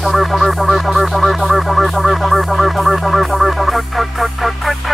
Put put put put put it, put it, put it, put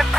it,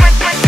what, what, what.